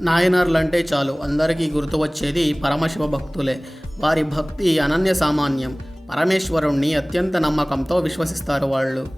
నాయనార్లంటే చాలు. అందరికీ గుర్తు వచ్చేది పరమశివ భక్తులే. వారి భక్తి అనన్య సామాన్యం. పరమేశ్వరుణ్ణి అత్యంత నమ్మకంతో విశ్వసిస్తారు వాళ్ళు.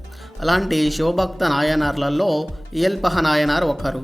అలాంటి శివభక్త నాయనార్లలో ఇయల్పహ నాయనార్ ఒకరు.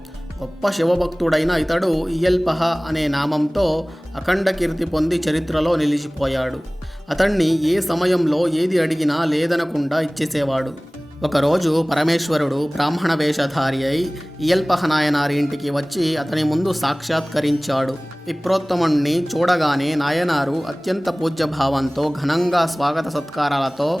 గొప్ప శివభక్తుడైన ఇతడు ఇయల్పహ అనే నామంతో అఖండ కీర్తి పొంది చరిత్రలో నిలిచిపోయాడు. అతన్ని ఏ సమయంలో ఏది అడిగినా లేదనకుండా ఇచ్చేసేవాడు. ఒకరోజు పరమేశ్వరుడు బ్రాహ్మణ వేషధారి అయి ఇయల్పహనాయనారి ఇంటికి వచ్చి అతని ముందు సాక్షాత్కరించాడు. విప్రోత్తముణ్ణి చూడగానే నాయనారు అత్యంత పూజ్య భావంతో ఘనంగా స్వాగత సత్కారాలతో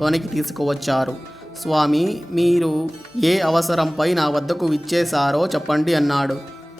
లోనికి తీసుకువచ్చారు. స్వామి మీరు ఏ అవసరంపై నా వద్దకు విచ్చేశారో చెప్పండి అన్నాడు.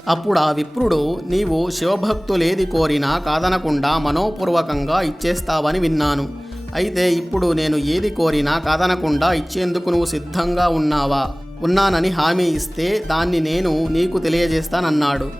అప్పుడు ఆ విప్రుడు నీవు శివభక్తులేది కోరినా కాదనకుండా మనోపూర్వకంగా ఇచ్చేస్తావని విన్నాను. అయితే ఇప్పుడు నేను ఏది కోరినా కాదనకుండా ఇచ్చేందుకు నువ్వు సిద్ధంగా ఉన్నావా? ఉన్నానని హామీ ఇస్తే దాన్ని నేను నీకు తెలియజేస్తానన్నాడు.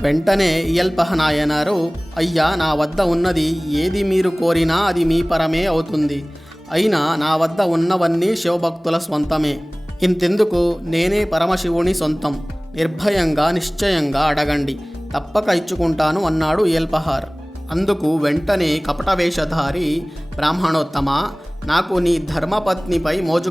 వెంటనే ఇయల్పహ నాయనారు అయ్యా నా వద్ద ఉన్నది ఏది మీరు కోరినా అది మీ పరమే అవుతుంది. అయినా నా వద్ద ఉన్నవన్నీ శివభక్తుల స్వంతమే. ఇంతెందుకు? నేనే పరమశివుని సొంతం. నిర్భయంగా నిశ్చయంగా అడగండి. తప్పక ఇచ్చుకుంటాను అన్నాడు ఇయల్పహార్. అందుకు వెంటనే కపట వేషధారి బ్రాహ్మణోత్తమ నాకు నీ ధర్మపత్నిపై మోజు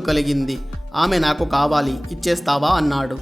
కలిగింది. ఆమె నాకు కావాలి ఇచ్చేస్తావా? అన్నాడు.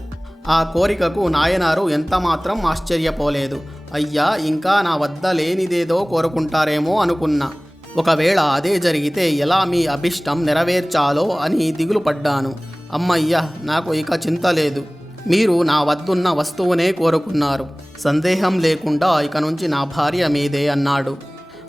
ఆ కోరికకు నాయనారు ఎంతమాత్రం ఆశ్చర్యపోలేదు. అయ్యా ఇంకా నా వద్ద లేనిదేదో కోరుకుంటారేమో అనుకున్నా. ఒకవేళ అదే జరిగితే ఎలా మీ అభిష్టం నెరవేర్చాలో అని దిగులు పడ్డాను అమ్మయ్య నాకు ఇక చింత లేదు. మీరు నా వద్దున్న వస్తువునే కోరుకున్నారు. సందేహం లేకుండా ఇక నుంచి నా భార్య మీదే అన్నాడు.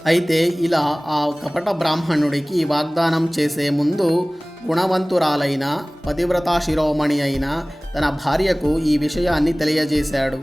అయితే ఇలా ఆ కపట బ్రాహ్మణుడికి వాగ్దానం చేసే ముందు గుణవంతురాలైన పతివ్రతా శిరోమణి అయిన తన భార్యకు ఈ విషయాన్ని తెలియజేశాడు.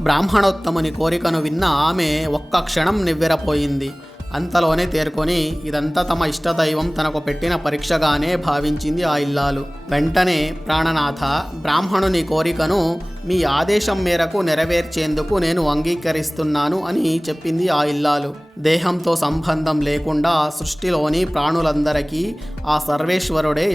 బ్రాహ్మణోత్తముని కోరికను విన్న ఆమె ఒక్క క్షణం నివ్వెరపోయింది. అంతలోనే తేరుకొని ఇదంతా తమ ఇష్టదైవం తనకు పెట్టిన పరీక్షగానే భావించింది ఆ ఇల్లాలు. వెంటనే ప్రాణనాథ బ్రాహ్మణుని కోరికను మీ ఆదేశం మేరకు నెరవేర్చేందుకు నేను అంగీకరిస్తున్నాను అని చెప్పింది ఆ ఇల్లాలు. దేహంతో సంబంధం లేకుండా సృష్టిలోని ప్రాణులందరికీ ఆ సర్వేశ్వరుడే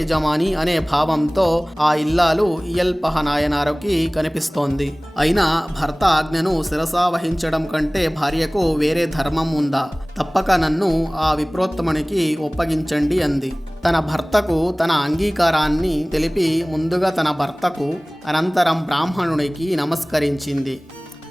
యజమాని అనే భావంతో ఆ ఇల్లాలు ఇయల్పహ నాయనారుకి కనిపిస్తోంది. అయినా భర్త ఆజ్ఞను శిరసా వహించడం కంటే భార్యకు వేరే ధర్మం ఉందా? తప్పక నన్ను ఆ విప్రోత్తమునికి ఒప్పగించండి అంది. తన భర్తకు తన అంగీకారాన్ని తెలిపి ముందుగా తన భర్తకు అనంతరం బ్రాహ్మణునికి నమస్కరించింది.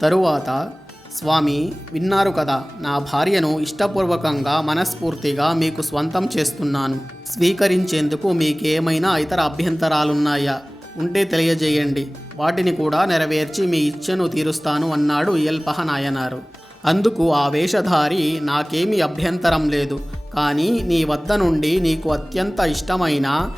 తరువాత స్వామి విన్నారు కదా నా భార్యను ఇష్టపూర్వకంగా మనస్ఫూర్తిగా మీకు స్వంతం చేస్తున్నాను. స్వీకరించేందుకు మీకేమైనా ఇతర అభ్యంతరాలున్నాయా? ఉంటే తెలియజేయండి. వాటిని కూడా నెరవేర్చి మీ ఇచ్చను తీరుస్తాను అన్నాడు ఎల్పహ నాయనారు. అందుకు ఆ వేషధారి నాకేమీ అభ్యంతరం లేదు. కానీ నీ వద్ద నుండి నీకు అత్యంత ఇష్టమైన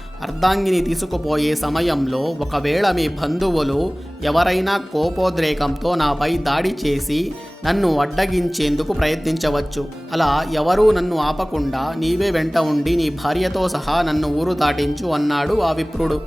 అర్ధాంగిని తీసుకుపోయే సమయంలో ఒకవేళ మీ బంధువులు ఎవరైనా కోపోద్రేకంతో నాపై దాడి చేసి నన్ను అడ్డగించేందుకు ప్రయత్నించవచ్చు. అలా ఎవరూ నన్ను ఆపకుండా నీవే వెంట ఉండి నీ భార్యతో సహా నన్ను ఊరు దాటించు అన్నాడు ఆ విప్రుడు.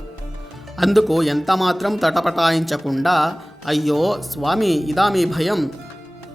అందుకు ఎంతమాత్రం తటపటాయించకుండా అయ్యో స్వామి ఇదా మీ భయం.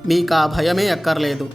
మీకా భయమే అక్కర్లేదు.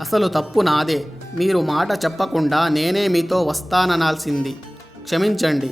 అసలు తప్పు నాదే. మీరు మాట చెప్పకుండా నేనే మీతో వస్తాననాల్సింది. క్షమించండి.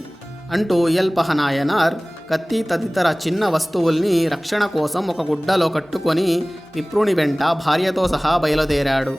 అంటూ ఇయల్పహనాయనార్ కత్తి తదితర చిన్న వస్తువుల్ని రక్షణ కోసం ఒక గుడ్డలో కట్టుకొని విప్రుని వెంట భార్యతో సహా బయలుదేరాడు.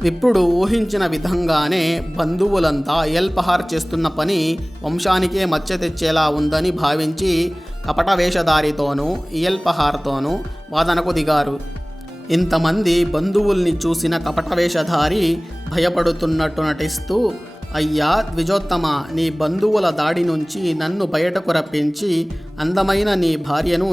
విప్రుడు ఊహించిన విధంగానే బంధువులంతా ఇయల్పహార్ చేస్తున్న పని వంశానికే మచ్చ తెచ్చేలా ఉందని భావించి కపట వేషధారితోనూ ఇయల్పహార్తోనూ వాదనకు దిగారు. ఇంతమంది బంధువుల్ని చూసిన కపటవేషధారి భయపడుతున్నట్టు నటిస్తూ అయ్యా ద్విజోత్తమ నీ బంధువుల దాడి నుంచి నన్ను బయటకు రప్పించి అందమైన నీ భార్యను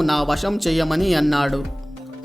నా వశం చేయమని అన్నాడు.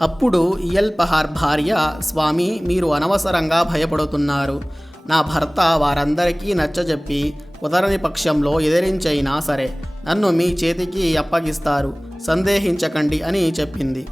అప్పుడు ఇయల్పహార్ భార్య స్వామి మీరు అనవసరంగా భయపడుతున్నారు. నా భర్త వారందరికీ నచ్చజెప్పి కుదరని పక్షంలో ఎదిరించైనా సరే నన్ను మీ చేతికి అప్పగిస్తారు. సందేహించకండి అని చెప్పింది.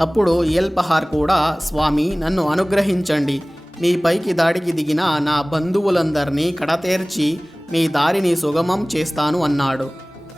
అప్పుడు ఇయల్పహార్ కూడా స్వామి నన్ను అనుగ్రహించండి. మీ పైకి దాడికి దిగిన నా బంధువులందరినీ కడతేర్చి మీ దారిని సుగమం చేస్తాను అన్నాడు.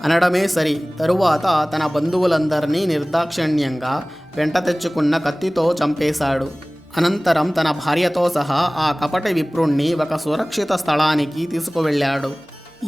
అనడమే సరి. తరువాత తన బంధువులందరినీ నిర్దాక్షిణ్యంగా వెంట తెచ్చుకున్న కత్తితో చంపేశాడు. అనంతరం తన భార్యతో సహా ఆ కపట విప్రుణ్ణి ఒక సురక్షిత స్థలానికి తీసుకువెళ్ళాడు.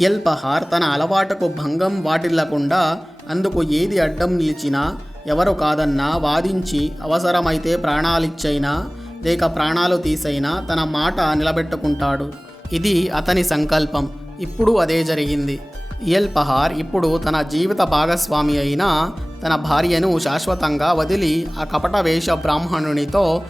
ఎల్పహార్ తన అలవాటుకు భంగం వాటిల్లకుండా అందుకు ఏది అడ్డం నిలిచినా ఎవరు కాదన్నా వాదించి అవసరమైతే ప్రాణాలిచ్చైనా లేక ప్రాణాలు తీసైనా తన మాట నిలబెట్టుకుంటాడు. ఇది అతని సంకల్పం. ఇప్పుడు అదే జరిగింది. ఇయల్ పహార్ ఇప్పుడు తన జీవిత భాగస్వామి అయిన తన భార్యను శాశ్వతంగా వదిలి ఆ కపట వేష బ్రాహ్మణునితో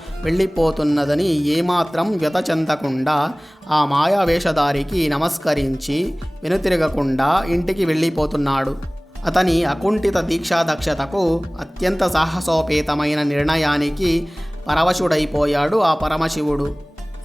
వెళ్ళిపోతున్నదని ఏమాత్రం వ్యత చెందకుండా ఆ మాయా వేషధారికి నమస్కరించి వెనుతిరగకుండా ఇంటికి వెళ్ళిపోతున్నాడు. అతని అకుంఠిత దీక్షాదక్షతకు అత్యంత సాహసోపేతమైన నిర్ణయానికి పరవశుడైపోయాడు ఆ పరమశివుడు.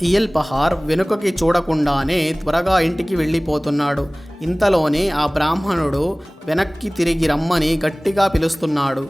ఇయల్ పహార్ వెనుకకి చూడకుండానే త్వరగా ఇంటికి వెళ్ళిపోతున్నాడు. ఇంతలోనే ఆ బ్రాహ్మణుడు వెనక్కి తిరిగి రమ్మని గట్టిగా పిలుస్తున్నాడు.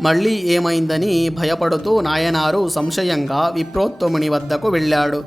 మళ్ళీ ఏమైందని భయపడుతూ నాయనారు సంశయంగా విప్రోత్తముని వద్దకు వెళ్ళాడు.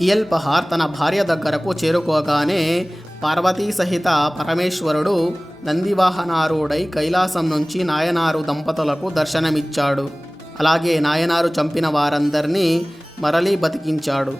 ఇయల్ పహార్ తన భార్య దగ్గరకు చేరుకోగానే పార్వతీ సహిత పరమేశ్వరుడు నందివాహనారూఢై కైలాసం నుంచి నాయనారు దంపతులకు దర్శనమిచ్చాడు. అలాగే నాయనారు చంపిన వారందరినీ మరలి బతికించాడు.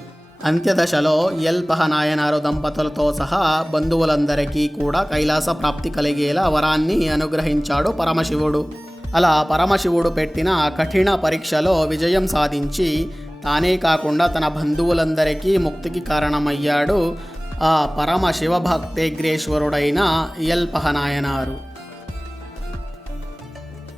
అంత్యదశలో ఎల్పహ నాయనారు దంపతులతో సహా బంధువులందరికీ కూడా కైలాస ప్రాప్తి కలిగేలా వరాన్ని అనుగ్రహించాడు పరమశివుడు. అలా పరమశివుడు పెట్టిన కఠిన పరీక్షలో విజయం సాధించి తానే కాకుండా తన బంధువులందరికీ ముక్తికి కారణమయ్యాడు ఆ పరమ శివభక్తేగ్రేశ్వరుడైన ఎల్పహనాయనారు